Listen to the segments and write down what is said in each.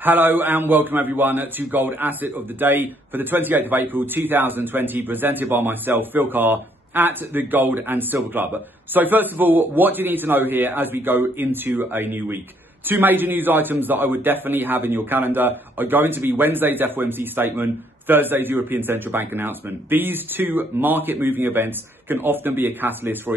Hello and welcome everyone to Gold Asset of the Day for the 28th of April 2020, presented by myself, Phil Carr, at the Gold and Silver Club. So first of all, what do you need to know here as we go into a new week? Two major news items that I would definitely have in your calendar are going to be Wednesday's FOMC statement, Thursday's European Central Bank announcement. These two market moving events can often be a catalyst for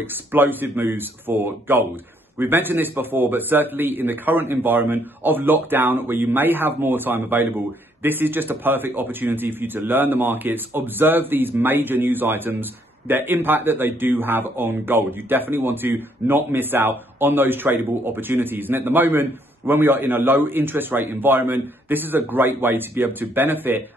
explosive moves for gold. We've mentioned this before, but certainly in the current environment of lockdown where you may have more time available, this is just a perfect opportunity for you to learn the markets, observe these major news items, their impact that they do have on gold. You definitely want to not miss out on those tradable opportunities. And at the moment, when we are in a low interest rate environment, this is a great way to be able to benefit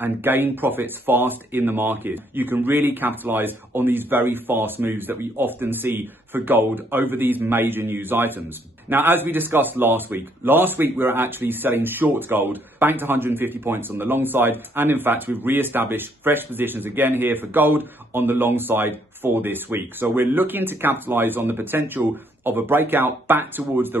and gain profits fast in the market. You can really capitalize on these very fast moves that we often see for gold over these major news items. Now, as we discussed last week, last week we were actually selling short gold, banked 150 points on the long side. And in fact, we've re-established fresh positions again here for gold on the long side for this week. So we're looking to capitalize on the potential of a breakout back towards the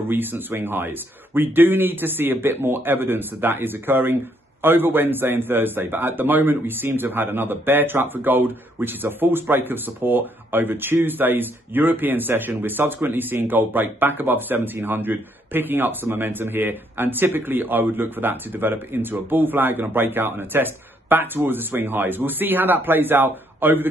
recent swing highs. We do need to see a bit more evidence that that is occurring over Wednesday and Thursday. But at the moment, we seem to have had another bear trap for gold, which is a false break of support over Tuesday's European session. We're subsequently seeing gold break back above 1700, picking up some momentum here. And typically, I would look for that to develop into a bull flag and a breakout and a test back towards the swing highs. We'll see how that plays out over the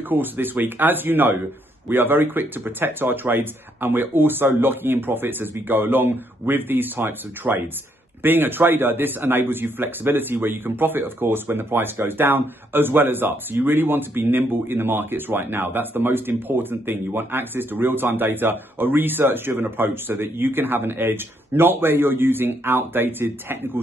course of this week. As you know, we are very quick to protect our trades and we're also locking in profits as we go along with these types of trades. Being a trader, this enables you flexibility where you can profit, of course, when the price goes down as well as up. So you really want to be nimble in the markets right now. That's the most important thing. You want access to real-time data, a research-driven approach so that you can have an edge, not where you're using outdated technical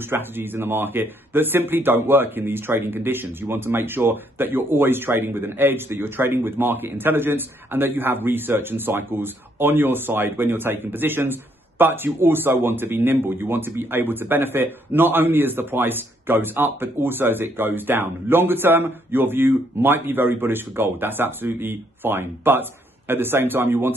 strategies in the market that simply don't work in these trading conditions. You want to make sure that you're always trading with an edge, that you're trading with market intelligence, and that you have research and cycles on your side when you're taking positions but you also want to be nimble. You want to be able to benefit not only as the price goes up, but also as it goes down. Longer term, your view might be very bullish for gold. That's absolutely fine. But at the same time, you want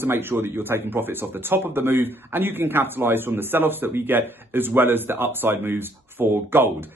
to make sure that you're taking profits off the top of the move and you can capitalize from the sell-offs that we get as well as the upside moves for gold.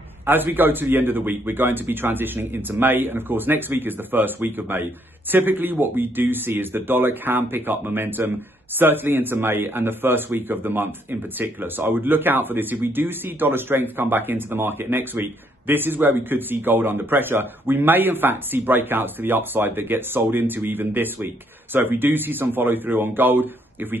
As we go to the end of the week, we're going to be transitioning into May. And of course, next week is the first week of May. Typically, what we do see is the dollar can pick up momentum certainly into May and the first week of the month in particular. So I would look out for this. If we do see dollar strength come back into the market next week, this is where we could see gold under pressure. We may in fact see breakouts to the upside that get sold into even this week. So if we do see some follow through on gold, if we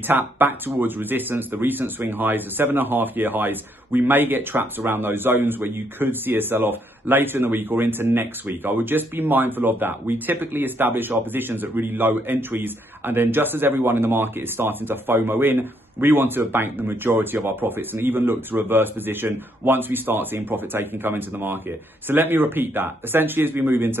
tap back towards resistance, the recent swing highs, the seven and a half year highs, we may get traps around those zones where you could see a sell off later in the week or into next week. I would just be mindful of that. We typically establish our positions at really low entries. And then just as everyone in the market is starting to FOMO in, we want to bank the majority of our profits and even look to reverse position once we start seeing profit taking come into the market. So let me repeat that. Essentially, as we move into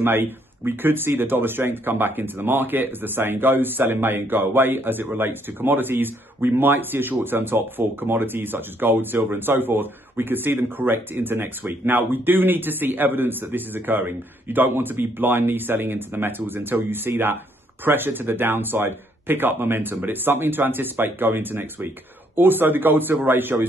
May, we could see the dollar strength come back into the market. As the saying goes, sell in May and go away as it relates to commodities. We might see a short-term top for commodities such as gold, silver and so forth. We could see them correct into next week. Now, we do need to see evidence that this is occurring. You don't want to be blindly selling into the metals until you see that pressure to the downside pick up momentum, but it's something to anticipate going into next week. Also, the gold silver ratio is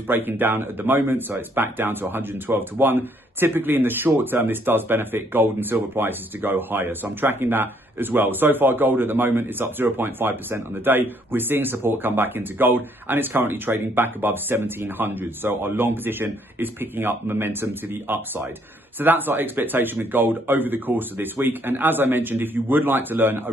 breaking down at the moment, so it's back down to 112 to 1. Typically in the short term, this does benefit gold and silver prices to go higher. So I'm tracking that as well. So far, gold at the moment is up 0.5% on the day. We're seeing support come back into gold and it's currently trading back above 1700. So our long position is picking up momentum to the upside. So that's our expectation with gold over the course of this week. And as I mentioned, if you would like to learn a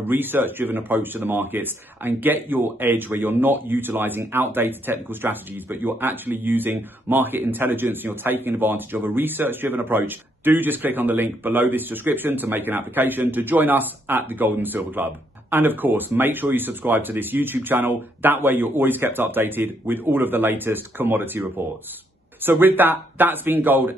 research driven approach to the markets and get your edge where you're not utilizing outdated technical strategies, but you're actually using market intelligence and you're taking advantage of a research driven approach, do just click on the link below this description to make an application to join us at the Gold and Silver Club. And of course, make sure you subscribe to this YouTube channel. That way you're always kept updated with all of the latest commodity reports. So with that, that's been gold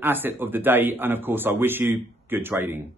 asset of the day. And of course, I wish you good trading.